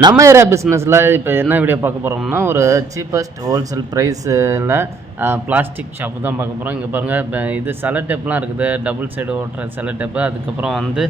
நம்ம ஏரியா பிஸ்னஸில் இப்போ என்ன வீடியோ பார்க்க போகிறோம்னா ஒரு சீப்பஸ்ட் ஹோல்சேல் ப்ரைஸில் பிளாஸ்டிக் ஷாப்பு தான் பார்க்க போகிறோம் இங்கே பாருங்கள் இப்போ இது செல டேப்லாம் இருக்குது. டபுள் சைடு ஓட்டுற செல டேப்பு அதுக்கப்புறம் வந்து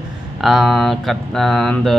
கத் அந்த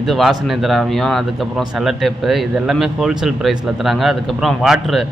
இது வாசனை திராவியம் அதுக்கப்புறம் செல டேப்பு இது எல்லாமே ஹோல்சேல் ப்ரைஸில் தராங்க. அதுக்கப்புறம் வாட்ரு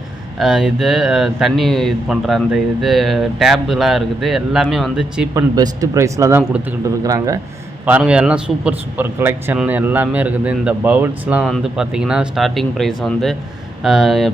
இது தண்ணி இது பண்ணுற அந்த இது டேப்புலாம் இருக்குது. எல்லாமே வந்து சீப் அண்ட் பெஸ்ட்டு ப்ரைஸில் தான் கொடுத்துக்கிட்டு இருக்கிறாங்க. பாருங்கள் எல்லாம் சூப்பர் சூப்பர் கலெக்ஷன் எல்லாமே இருக்குது. இந்த பவுல்ஸ்லாம் வந்து பார்த்திங்கன்னா ஸ்டார்டிங் ப்ரைஸ் வந்து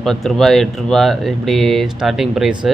பத்து ரூபாய் எட்டு ரூபா இப்படி ஸ்டார்டிங் ப்ரைஸு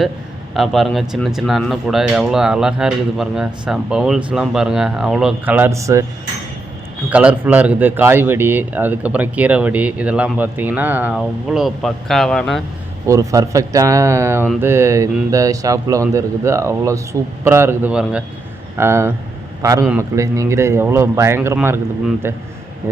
பாருங்கள் சின்ன சின்ன அண்ணன் கூட எவ்வளோ அழகாக இருக்குது பாருங்கள் ச பவுல்ஸ்லாம் பாருங்கள் அவ்வளோ கலர்ஸு கலர்ஃபுல்லாக இருக்குது. காய் வடி அதுக்கப்புறம் கீரை வடி இதெல்லாம் பார்த்திங்கன்னா அவ்வளோ பக்காவான ஒரு பர்ஃபெக்டான வந்து இந்த ஷாப்பில் வந்து இருக்குது. அவ்வளோ சூப்பராக இருக்குது பாருங்கள் பாருங்கள் மக்களே நீங்களே எவ்வளோ பயங்கரமாக இருக்குதுன்ட்டு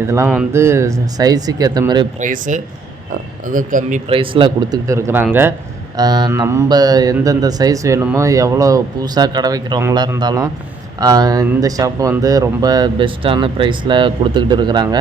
இதெல்லாம் வந்து சைஸுக்கு ஏற்ற மாதிரி ப்ரைஸு அது கம்மி ப்ரைஸில் கொடுத்துக்கிட்டு இருக்கிறாங்க. நம்ம எந்தெந்த சைஸ் வேணுமோ எவ்வளோ புதுசாக கடை வைக்கிறவங்களா இருந்தாலும் இந்த ஷாப்பு வந்து ரொம்ப பெஸ்ட்டான ப்ரைஸில் கொடுத்துக்கிட்டு இருக்கிறாங்க.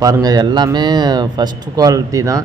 பாருங்கள் எல்லாமே ஃபஸ்ட்டு குவாலிட்டி தான்.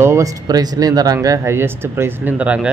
லோவஸ்ட் ப்ரைஸ்லேயும் தராங்க ஹையஸ்ட் ப்ரைஸ்லேயும் தராங்க.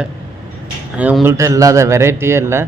உங்கள்கிட்ட இல்லாத வெரைட்டியே இல்லை.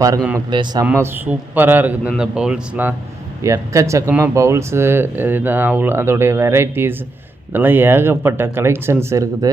பாருங்கள் மக்களே செம்ம சூப்பராக இருக்குது இந்த பவுல்ஸ்லாம். எக்கச்சக்கமாக பவுல்ஸு இது அவ்வளோ அதோடைய வெரைட்டிஸ் இதெல்லாம் ஏகப்பட்ட கலெக்ஷன்ஸ் இருக்குது.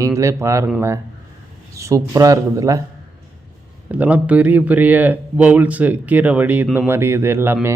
நீங்களே பாருங்களேன். சூப்பராக இருக்குதுல்ல. இதெல்லாம் பெரிய பெரிய பவுல்ஸு கீரை வடி இந்த மாதிரி இது எல்லாமே.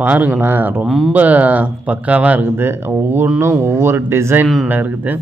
பாருங்களேன் ரொம்ப பக்காவாக இருக்குது. ஒவ்வொன்றும் ஒவ்வொரு டிசைனில் இருக்குது.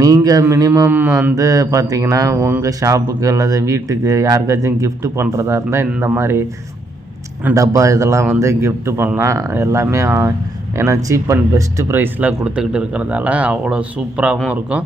நீங்கள் மினிமம் வந்து பார்த்தீங்கன்னா உங்கள் ஷாப்புக்கு அல்லது வீட்டுக்கு யாருக்காச்சும் கிஃப்ட்டு பண்ணுறதா இருந்தால் இந்த மாதிரி டப்பா இதெல்லாம் வந்து கிஃப்ட்டு பண்ணலாம். எல்லாமே ஏன்னா சீப் அண்ட் பெஸ்ட்டு ப்ரைஸில் கொடுத்துக்கிட்டு இருக்கிறதால அவ்வளோ சூப்பராகவும் இருக்கும்.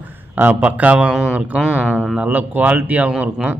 பக்காவாகவும் இருக்கும். நல்ல குவாலிட்டியாகவும் இருக்கும்.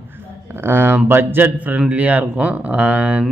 பட்ஜெட் ஃப்ரெண்ட்லியாக இருக்கும்.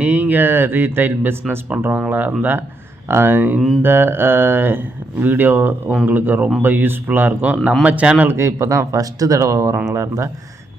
நீங்கள் ரீட்டைல் பிஸ்னஸ் பண்ணுறவங்களா இருந்தால் இந்த வீடியோ உங்களுக்கு ரொம்ப யூஸ்ஃபுல்லாக இருக்கும். நம்ம சேனலுக்கு இப்போ தான் ஃபஸ்ட்டு தடவை வரவங்களா இருந்தால்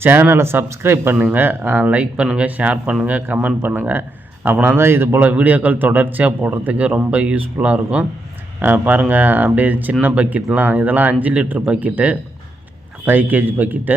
சேனலை சப்ஸ்கிரைப் பண்ணுங்கள் லைக் பண்ணுங்கள் ஷேர் பண்ணுங்கள் கமெண்ட் பண்ணுங்கள் அப்படின்னா தான் இது போல் வீடியோக்கள் தொடர்ச்சியாக போடுறதுக்கு ரொம்ப யூஸ்ஃபுல்லாக இருக்கும். பாருங்கள் அப்படியே சின்ன பக்கெட்லாம் இதெல்லாம் அஞ்சு litre bucket five KG bucket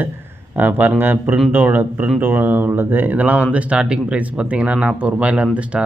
பாருங்கள் ப்ரிண்டோட ப்ரிண்ட் உள்ளது. இதெல்லாம் வந்து ஸ்டார்டிங் ப்ரைஸ் பார்த்திங்கன்னா நாற்பது ரூபாயிலேருந்து ஸ்டா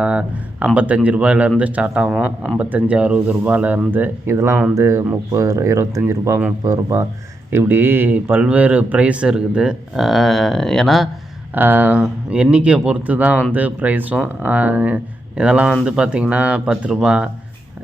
ஐம்பத்தஞ்சு ரூபாயிலேருந்து ஸ்டார்ட் ஆகும். ஐம்பத்தஞ்சு அறுபது ரூபாயிலேருந்து இதெல்லாம் வந்து முப்பது இருபத்தஞ்சி ரூபா முப்பது ரூபா. இப்படி பல்வேறு ப்ரைஸ் இருக்குது. ஏன்னா எண்ணிக்கையை பொறுத்து தான் வந்து ப்ரைஸும் இதெல்லாம் வந்து பார்த்திங்கன்னா பத்து ரூபா.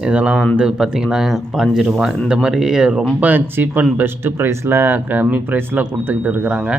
இதெல்லாம் வந்து பார்த்திங்கன்னா பாஞ்சு ரூபா இந்த மாதிரி ரொம்ப சீப் அண்ட் பெஸ்ட்டு ப்ரைஸில் கம்மி ப்ரைஸில் கொடுத்துக்கிட்டு இருக்கிறாங்க.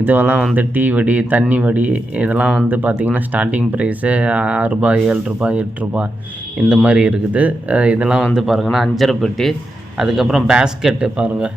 இதெல்லாம் வந்து டீ வடி தண்ணி வடி இதெல்லாம் வந்து பார்த்திங்கன்னா ஸ்டார்டிங் ப்ரைஸு ஆறு ரூபாய் ஏழு ரூபாய் எட்டு ரூபாய் இந்த மாதிரி இருக்குது. இதெல்லாம் வந்து பாருங்கன்னா அஞ்சரை பெட்டி. அதுக்கப்புறம் பேஸ்கெட்டு பாருங்கள்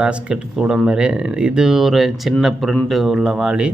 பேஸ்கெட் கூட மாரி. இது ஒரு சின்ன பிரிண்டு உள்ள வாளி.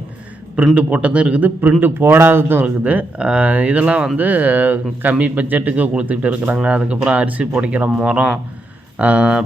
ப்ரிண்ட்டு போட்டதும் இருக்குது ப்ரிண்ட்டு போடாததும் இருக்குது. இதெல்லாம் வந்து கம்மி பட்ஜெட்டுக்கு கொடுத்துக்கிட்டு இருக்கிறாங்க. அதுக்கப்புறம் அரிசி புடைக்கிற முறம்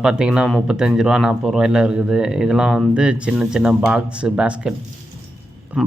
பார்த்திங்கன்னா முப்பத்தஞ்சு ரூபா நாற்பது ரூபாயில் இருக்குது. இதெல்லாம் வந்து சின்ன சின்ன பாக்ஸு பேஸ்கெட்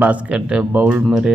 பாஸ்கெட்டு பவுல் மாதிரி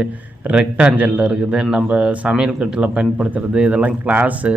ரெக்டாஞ்சலில் இருக்குது. நம்ம சமையல் கட்டில் பயன்படுத்துகிறது இதெல்லாம் கிளாஸு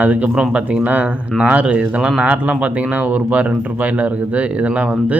அதுக்கப்புறம் பார்த்திங்கன்னா நார். இதெல்லாம் நார்லாம் பார்த்திங்கன்னா ஒரு ரூபா ரெண்டு ரூபாயில் இருக்குது. இதெல்லாம் வந்து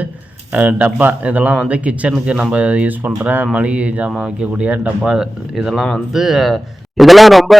டப்பா. இதெல்லாம் வந்து கிச்சனுக்கு நம்ம யூஸ் பண்ணுற மளிகை ஜாமான் வைக்கக்கூடிய டப்பா. இதெல்லாம் வந்து இதெல்லாம் ரொம்ப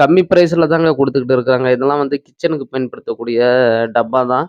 கம்மி ப்ரைஸில் தாங்க கொடுத்துக்கிட்டு இருக்கிறாங்க இதெல்லாம் வந்து கிச்சனுக்கு பயன்படுத்தக்கூடிய டப்பா தான்.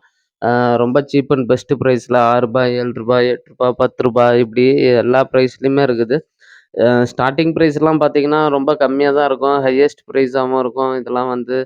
ரொம்ப சீப் அண்ட் பெஸ்ட்டு ப்ரைஸில் ஆறு ரூபாய் ஏழு ரூபாய் எட்டு ரூபாய் பத்து ரூபாய் இப்படி எல்லா ப்ரைஸ்லையுமே இருக்குது. ஸ்டார்டிங் ப்ரைஸ்லாம் பார்த்தீங்கன்னா ரொம்ப கம்மியாக தான் இருக்கும். ஹையஸ்ட் ப்ரைஸாகவும் இருக்கும். இதெல்லாம் வந்து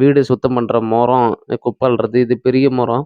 வீடு சுத்தம் பண்ணுற முறம் குப்பல்றது இது பெரிய முறம்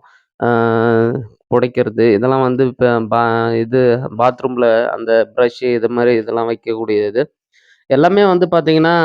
புடைக்கிறது. இதெல்லாம் வந்து இப்போ பா இது பாத்ரூமில் அந்த ப்ரஷ்ஷு இது மாதிரி இதெல்லாம் வைக்கக்கூடியது. எல்லாமே வந்து பார்த்தீங்கன்னா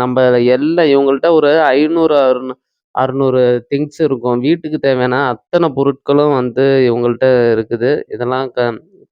நம்ம எல்லாம் இவங்கள்ட்ட ஒரு ஐநூறு அறுநூ அறுநூறு திங்ஸ் இருக்கும். வீட்டுக்கு தேவையான அத்தனை பொருட்களும் வந்து இவங்கள்ட்ட இருக்குது. இதெல்லாம் க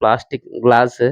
பிளாஸ்டிக் கிளாஸு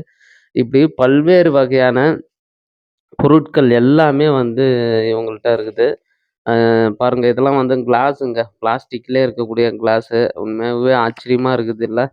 இப்படி பல்வேறு வகையான பொருட்கள் எல்லாமே வந்து இவங்கள்ட்ட இருக்குது. பாருங்கள் இதெல்லாம் வந்து கிளாஸுங்க. பிளாஸ்டிக்லேயே இருக்கக்கூடிய கிளாஸு. உண்மையாகவே ஆச்சரியமாக இருக்குது இல்லை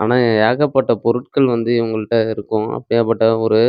ஆனால் ஏகப்பட்ட பொருட்கள் வந்து இவங்கள்ட்ட இருக்கும். அப்படியாப்பட்ட ஒரு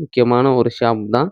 முக்கியமான ஒரு ஷாப் தான்.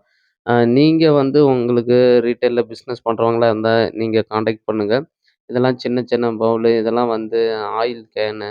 நீங்கள் வந்து உங்களுக்கு ரீட்டைலில் பிஸ்னஸ் பண்ணுறவங்களா இருந்தால் நீங்கள் காண்டாக்ட் பண்ணுங்கள் இதெல்லாம் சின்ன சின்ன பவுலு, இதெல்லாம் வந்து ஆயில் கேனு,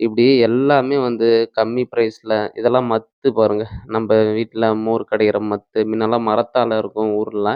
இப்படி எல்லாமே வந்து கம்மி ப்ரைஸில் இதெல்லாம் மத்து பாருங்கள் நம்ம வீட்டில் மோர் கடைகிற மத்து. முன்னலாம் மரத்தால் இருக்கும் ஊரில்.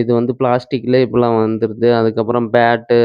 இது வந்து பிளாஸ்டிக்லயே இப்பலாம் வந்துடுது அதுக்கப்புறம் பேட்டு,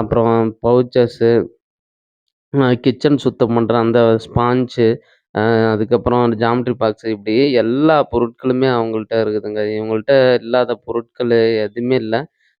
அப்புறம் பவுச்சஸ்ஸு கிச்சன் சுத்தம் பண்ற அந்த ஸ்பாஞ்சு, அதுக்கப்புறம் ஜாமெட்ரி பாக்ஸு இப்படி எல்லா பொருட்களுமே அவங்கள்ட்ட இருக்குதுங்க. இவங்கள்ட்ட இல்லாத பொருட்கள் எதுவுமே இல்ல.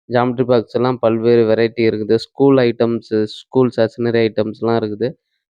ஜாமெட்ரி பாக்ஸ் எல்லாம் பல்வேறு வெரைட்டி இருக்குது. ஸ்கூல் ஐட்டம்ஸு, ஸ்கூல் ஸ்டேஷனரி ஐட்டம்ஸ்லாம் இருக்குது.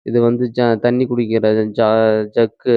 இது வந்து ஜ தண்ணி குடிக்கிற ஜா ஜக்கு,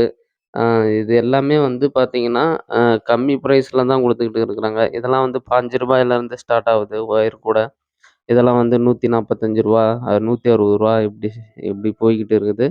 இது எல்லாமே வந்து பார்த்தீங்கன்னா, கம்மி ப்ரைஸில் தான் கொடுத்துக்கிட்டு இருக்கிறாங்க. இதெல்லாம் வந்து பாஞ்சு ரூபாயிலேருந்து ஸ்டார்ட் ஆகுது ஒயர் கூட. இதெல்லாம் வந்து ரூ. 145 அ ரூ. 160 இப்படி இப்படி போய்க்கிட்டு இருக்குது.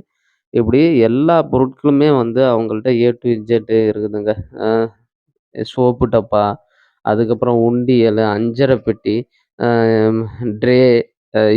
இப்படி எல்லா பொருட்களுமே வந்து அவங்கள்ட்ட ஏ டு இசட் இருக்குதுங்க. சோப்பு டப்பா, அதுக்கப்புறம் உண்டியல் அஞ்சரை பெட்டி, ட்ரே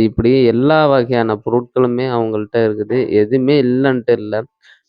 இப்படி எல்லா வகையான பொருட்களுமே அவங்கள்ட்ட இருக்குது. எதுவுமே இல்லைன்ட்டு இல்லை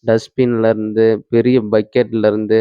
டஸ்ட்பின்லேருந்து, பெரிய பக்கெட்லேருந்து,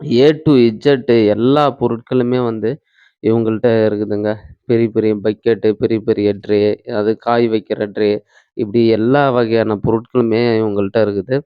ஏ டு இஜட்டு எல்லா பொருட்களுமே வந்து இவங்கள்ட்ட இருக்குதுங்க. பெரிய பெரிய பக்கெட்டு, பெரிய பெரிய ட்ரே, அது காய் வைக்கிற ட்ரே, இப்படி எல்லா வகையான பொருட்களுமே இவங்கள்ட்ட இருக்குது.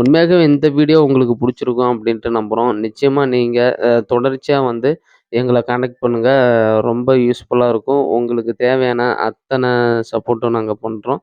உண்மையாகவே இந்த வீடியோ உங்களுக்கு பிடிச்சிருக்கும் அப்படின்ட்டு நம்புகிறோம் நிச்சயமாக நீங்கள் தொடர்ச்சியாக வந்து எங்களை கனெக்ட் பண்ணுங்கள் ரொம்ப யூஸ்ஃபுல்லாக இருக்கும். உங்களுக்கு தேவையான அத்தனை சப்போர்ட்டும் நாங்கள் பண்ணுறோம்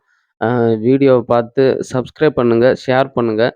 வீடியோவை பார்த்து சப்ஸ்கிரைப் பண்ணுங்கள் ஷேர் பண்ணுங்கள்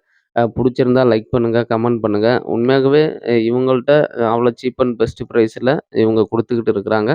பிடிச்சிருந்தா லைக் பண்ணுங்கள் கமெண்ட் பண்ணுங்கள் உண்மையாகவே இவங்கள்ட்ட அவ்வளோ சீப் அண்ட் பெஸ்ட் ப்ரைஸில் இவங்க கொடுத்துக்கிட்டு இருக்கிறாங்க.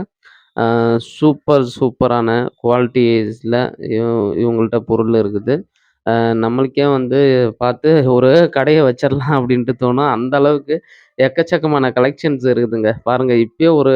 சூப்பர் சூப்பரான குவாலிட்டிஸில் இவங்கள்ட்ட பொருள் இருக்குது. நம்மளுக்கே வந்து பார்த்து ஒரு கடையை வச்சிடலாம் அப்படின்ட்டு தோணும். அந்த அளவுக்கு எக்கச்சக்கமான கலெக்ஷன்ஸ் இருக்குதுங்க. பாருங்கள் இப்போயே ஒரு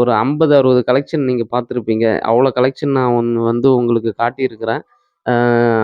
ஒரு 50, 60 கலெக்ஷன் நீங்கள் பார்த்துருப்பீங்க. அவ்வளோ கலெக்ஷன் நான் ஒன்று வந்து உங்களுக்கு காட்டியிருக்கிறேன்.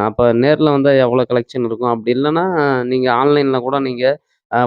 அப்போ நேரில் வந்தால் எவ்வளோ கலெக்ஷன் இருக்கும். அப்படி இல்லைன்னா நீங்கள் ஆன்லைனில் கூட நீங்கள்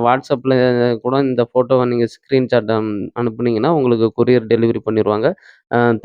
வாட்ஸ்அப்பில் கூட இந்த ஃபோட்டோவை நீங்கள் ஸ்க்ரீன்ஷாட் அனுப்புனீங்கன்னா, உங்களுக்கு கொரியர் டெலிவரி பண்ணிடுவாங்க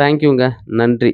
தேங்க்யூங்க நன்றி.